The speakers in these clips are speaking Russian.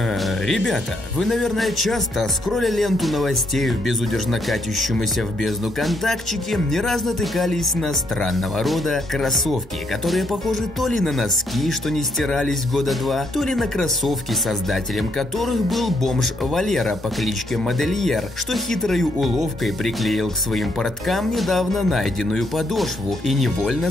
Э, ребята, вы, наверное, часто, скролля ленту новостей в безудержно катящемуся в бездну контактчике, не раз натыкались на странного рода кроссовки, которые похожи то ли на носки, что не стирались года два, то ли на кроссовки, создателем которых был бомж Валера по кличке Модельер, что хитрою уловкой приклеил к своим порткам недавно найденную подошву и невольно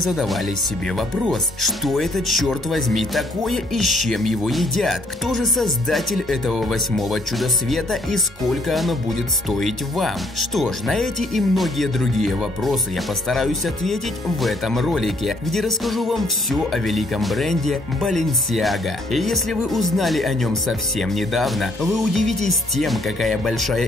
задавали себе вопрос, что это черт возьми такое и с чем его едят, кто же создал создатель этого восьмого чуда света и сколько оно будет стоить вам? Что ж, на эти и многие другие вопросы я постараюсь ответить в этом ролике, где расскажу вам все о великом бренде Balenciaga. И если вы узнали о нем совсем недавно, вы удивитесь тем, какая большая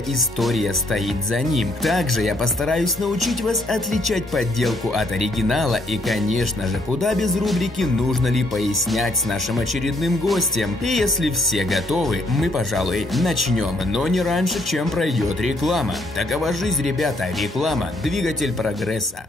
история стоит за ним. Также я постараюсь научить вас отличать подделку от оригинала и, конечно же, куда без рубрики «Нужно ли пояснять» с нашим очередным гостем. И если все готовы, готовы, мы, пожалуй, начнем, но не раньше, чем пройдет реклама. Такова жизнь, ребята, реклама – двигатель прогресса.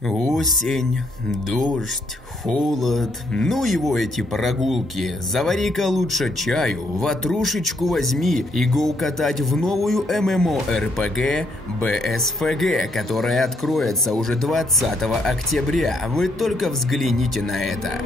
Осень, дождь, холод, ну его эти прогулки. Завари-ка лучше чаю, ватрушечку возьми и го катать в новую ММО-РПГ БСФГ, которая откроется уже 20 октября. Вы только взгляните на это.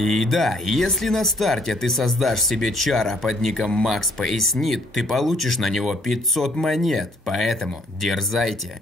И да, если на старте ты создашь себе чара под ником Макс Пояснит, ты получишь на него 500 монет, поэтому дерзайте.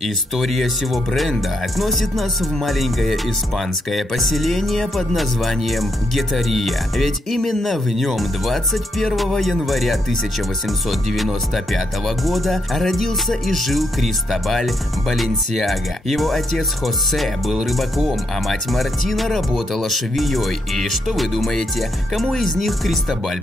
История всего бренда относит нас в маленькое испанское поселение под названием Гетария. Ведь именно в нем 21 января 1895 года родился и жил Кристобаль Баленсиага. Его отец Хосе был рыбаком, а мать Мартина работала швеей. И что вы думаете, кому из них Кристобаль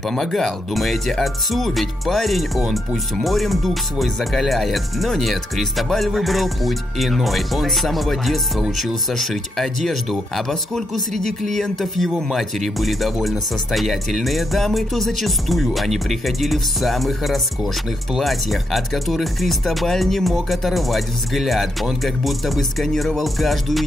помогал? Думаете отцу? Ведь парень он пусть морем дух свой закаляет. Но нет, Кристобаль выбрал путь иной. Он с самого детства учился шить одежду, а поскольку среди клиентов его матери были довольно состоятельные дамы, то зачастую они приходили в самых роскошных платьях, от которых Кристобаль не мог оторвать взгляд. Он как будто бы сканировал каждую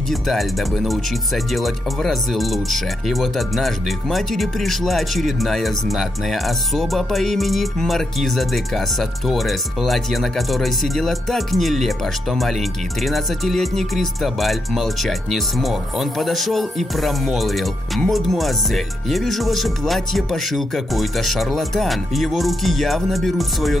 деталь, дабы научиться делать в разы лучше. И вот однажды к матери пришла очередная знатная особа по имени Маркиза де Каса Торрес, платье на которой сидело так нелепо, что маленький маленький 13-летний Кристобаль молчать не смог. Он подошел и промолвил. «Мадмуазель, я вижу ваше платье пошил какой-то шарлатан. Его руки явно берут свое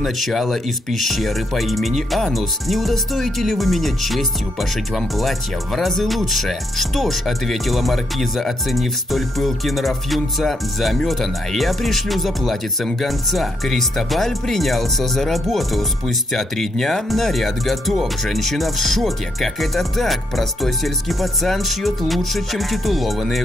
начало из пещеры по имени Анус. Не удостоите ли вы меня честью пошить вам платье в разы лучше?» «Что ж», — ответила маркиза, оценив столь пылкий нрав юнца, «заметана, я пришлю за платьицем гонца». Кристобаль принялся за работу. Спустя три дня наряд готов. Женщина Она в шоке. Как это так? Простой сельский пацан шьет лучше, чем титулованные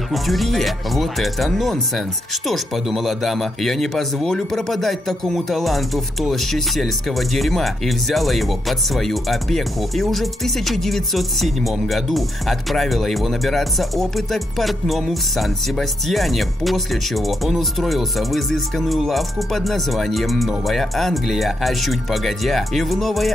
кутюрье. Вот это нонсенс. Что ж, подумала дама, я не позволю пропадать такому таланту в толще сельского дерьма и взяла его под свою опеку. И уже в 1907 году отправила его набираться опыта к портному в Сан-Себастьяне, после чего он устроился в изысканную лавку под названием Новая Англия, а чуть погодя и в новое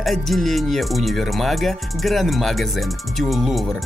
отделение универмага Гран Магазин, Дю.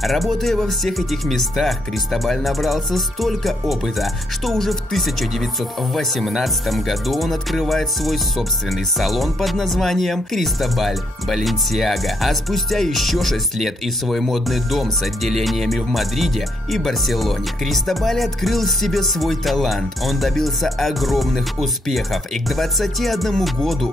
Работая во всех этих местах, Кристобаль набрался столько опыта, что уже в 1918 году он открывает свой собственный салон под названием Кристобаль Баленсиага. А спустя еще 6 лет и свой модный дом с отделениями в Мадриде и Барселоне. Кристобаль открыл в себе свой талант. Он добился огромных успехов и к 21 году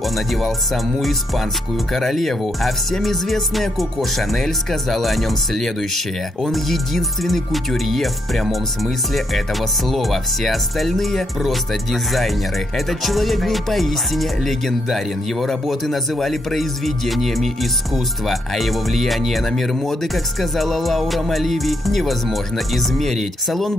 он одевал саму испанскую королеву, а всем известная Коко Шанель сказала о нем следующее. Он единственный кутюрье в прямом смысле этого слова. Все остальные просто дизайнеры. Этот человек был поистине легендарен. Его работы называли произведениями искусства, а его влияние на мир моды, как сказала Лаура Маливи, невозможно измерить. Салон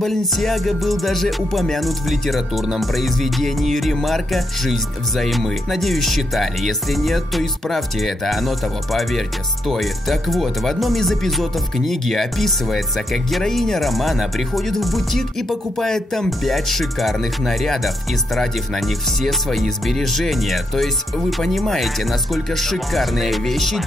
Баленсиага был даже упомянут в литературном произведении Ремарка «Жизнь взаймы». Надеюсь, считали. Если нет, то исправьте это, оно того, поверьте, стоит. Так вот, в одном из эпизодов книги описывается, как героиня романа приходит в бутик и покупает там 5 шикарных нарядов, истратив на них все свои сбережения. То есть вы понимаете, насколько шикарные вещи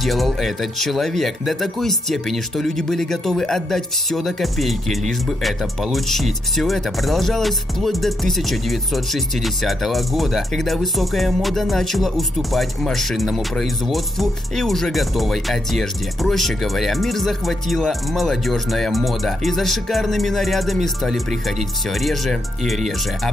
делал этот человек. До такой степени, что люди были готовы отдать все до копейки, лишь бы это получить. Все это продолжалось вплоть до 1960 года, когда высокая мода начала уступать машинному производству и уже готовой одежде. Проще говоря, мир захватила молодежная мода, и за шикарными нарядами стали приходить все реже и реже. А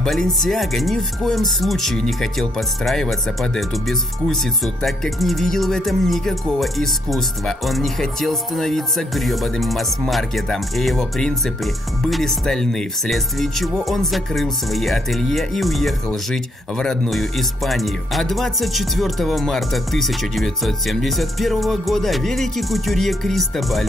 Баленсиага ни в коем случае не хотел подстраиваться под эту безвкусицу, так как не видел в этом никакого искусства. Он не хотел становиться гребаным масс-маркетом, и его принципы были стальны, вследствие чего он закрыл свои ателье и уехал жить в родную Испанию. А 24 марта 1971 года великий кутюрье Кристобаль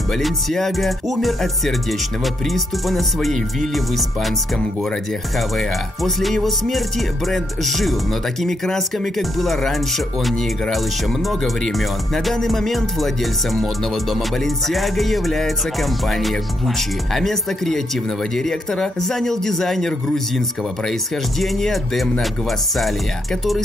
Баленсиага умер от сердечного приступа на своей вилле в испанском городе Хавеа. После его смерти бренд жил, но такими красками, как было раньше, он не играл еще много времен. На данный момент владельцем модного дома Баленсиага является компания Gucci, а место креативного директора занял дизайнер грузинского происхождения Демна Гвассалия, который,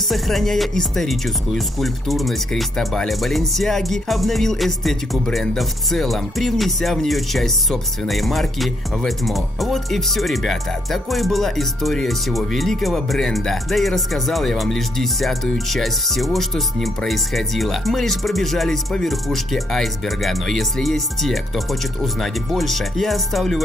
сохраняя историческую скульптурность Кристобаля Баленсиаги, обновил эстетику бренда в целом, привнеся в нее часть собственной марки Ветмо. Вот и все, ребята. Такой была история всего великого бренда. Да и рассказал я вам лишь десятую часть всего, что с ним происходило. Мы лишь пробежались по верхушке айсберга, но если есть те, кто хочет узнать больше, я оставлю в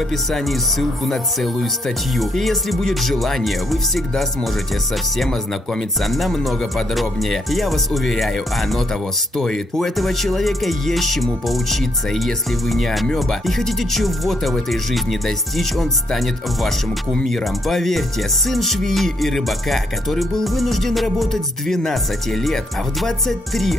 описании ссылку на целую статью. И если будет желание, вы всегда сможете со всем ознакомиться намного подробнее. Я вас уверяю, оно того стоит. У этого человека есть чему поучиться, и если вы не амеба и хотите чего-то в этой жизни достичь, он станет вашим кумиром. Поверьте, сын швеи и рыбака, который был вынужден работать с 12 лет, а в 23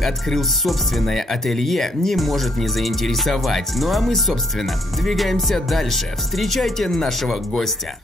открыл собственное ателье, не может не заинтересовать. Ну а мы, собственно, двигаемся дальше. Встречайте нашего гостя.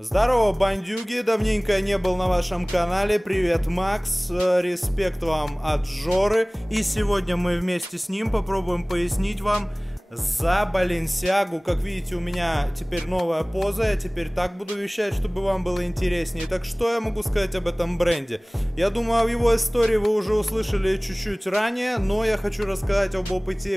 Здорово, бандюги, давненько не был на вашем канале, привет, Макс, э, респект вам от Жоры, и сегодня мы вместе с ним попробуем пояснить вам за Баленсиагу, как видите, у меня теперь новая поза, я теперь так буду вещать, чтобы вам было интереснее. Так что я могу сказать об этом бренде? Я думаю, о его истории вы уже услышали чуть-чуть ранее, но я хочу рассказать об опыте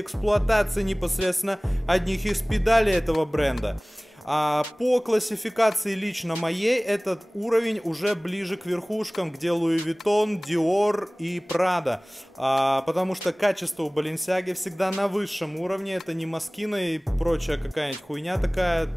эксплуатации непосредственно одних из педалей этого бренда. А по классификации лично моей этот уровень уже ближе к верхушкам, где Louis Vuitton, Dior и Prada. А, потому что качество у Balenciaga всегда на высшем уровне. Это не Маскина и прочая какая-нибудь хуйня такая,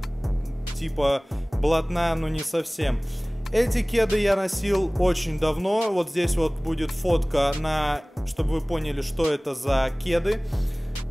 типа блатная, но не совсем. Эти кеды я носил очень давно. Вот здесь вот будет фотка на, чтобы вы поняли, что это за кеды.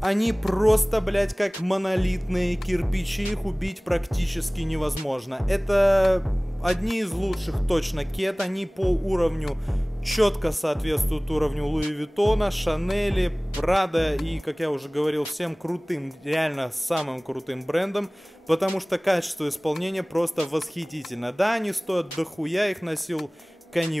Они просто, блядь, как монолитные кирпичи, их убить практически невозможно. Это одни из лучших точно кет, они по уровню четко соответствуют уровню Луи Виттона, Шанели, Прада и, как я уже говорил, всем крутым, реально самым крутым брендом, потому что качество исполнения просто восхитительно. Да, они стоят дохуя, их носил Kanye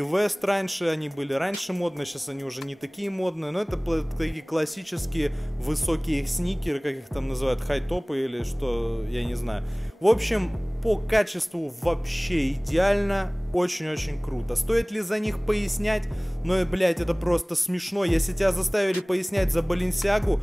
West раньше, они были раньше модные, сейчас они уже не такие модные, но это такие классические высокие сникеры, как их там называют, хай-топы или что, я не знаю. В общем, по качеству вообще идеально, очень-очень круто. Стоит ли за них пояснять? Ну, блядь, это просто смешно. Если тебя заставили пояснять за Баленсиагу,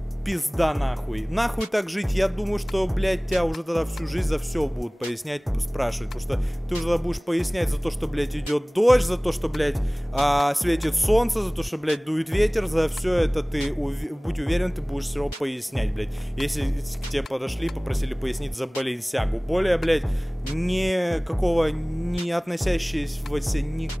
пизда нахуй. Нахуй так жить, я думаю, что, блядь, тебя уже тогда всю жизнь за все будут пояснять, спрашивать, потому что ты уже тогда будешь пояснять за то, что, блядь, идет дождь, за то, что, блядь, а, светит солнце, за то, что, блядь, дует ветер, за все это ты, ув... будь уверен, ты будешь все равно пояснять, блядь. Если к тебе подошли попросили пояснить за Баленсиагу. Более, блядь, никакого, не относящегося ни к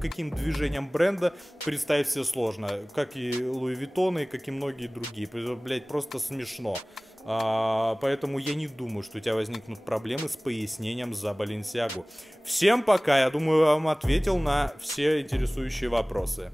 каким движениям бренда представить себе сложно. Как и Луи Виттон, и как и многие другие. Блядь, просто смешно. А, поэтому я не думаю, что у тебя возникнут проблемы с пояснением за Баленсиагу. Всем пока. Я думаю, я вам ответил на все интересующие вопросы.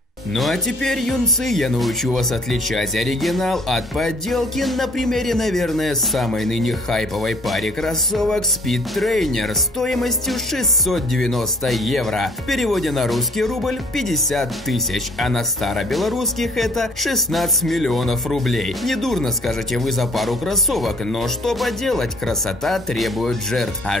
Ну а теперь, юнцы, я научу вас отличать оригинал от подделки на примере, наверное, самой ныне хайповой паре кроссовок Speed Trainer стоимостью 690 евро. В переводе на русский рубль 50 тысяч, а на старобелорусских это 16 миллионов рублей. Недурно скажете вы за пару кроссовок, но что поделать, красота требует жертв, а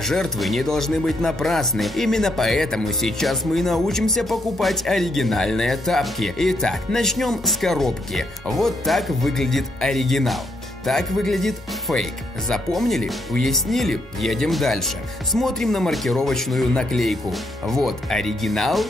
жертвы не должны быть напрасны. Именно поэтому сейчас мы научимся покупать оригинальные тапки коробки. Итак, начнем с коробки. Вот так выглядит оригинал. Так выглядит фейк. Запомнили? Уяснили? Едем дальше. Смотрим на маркировочную наклейку. Вот оригинал,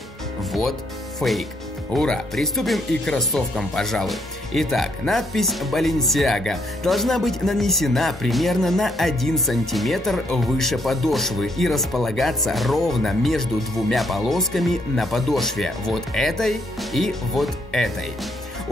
вот фейк. Ура! Приступим и к кроссовкам, пожалуй. Итак, надпись Balenciaga должна быть нанесена примерно на 1 сантиметр выше подошвы и располагаться ровно между двумя полосками на подошве, вот этой и вот этой.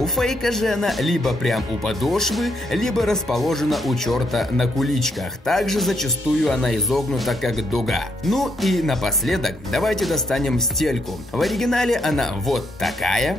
У фейка же она либо прям у подошвы, либо расположена у черта на куличках. Также зачастую она изогнута как дуга. Ну и напоследок давайте достанем стельку. В оригинале она вот такая,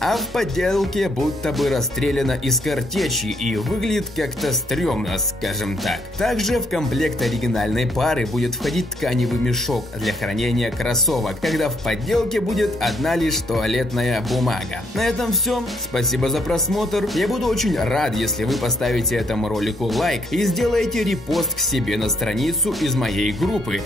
а в подделке будто бы расстреляна из картечи и выглядит как-то стрёмно, скажем так. Также в комплект оригинальной пары будет входить тканевый мешок для хранения кроссовок, когда в подделке будет одна лишь туалетная бумага. На этом все. Спасибо за просмотр. Я буду очень рад, если вы поставите этому ролику лайк и сделаете репост к себе на страницу из моей группы.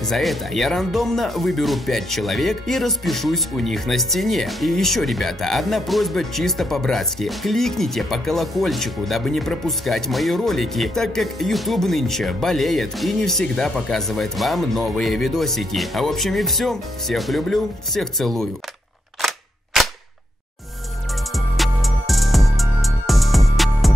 За это я рандомно выберу 5 человек и распишусь у них на стене. И еще, ребята, одна просьба чисто по-братски. Кликните по колокольчику, дабы не пропускать мои ролики, так как YouTube нынче болеет и не всегда показывает вам новые видосики. А в общем и все. Всех люблю, всех целую.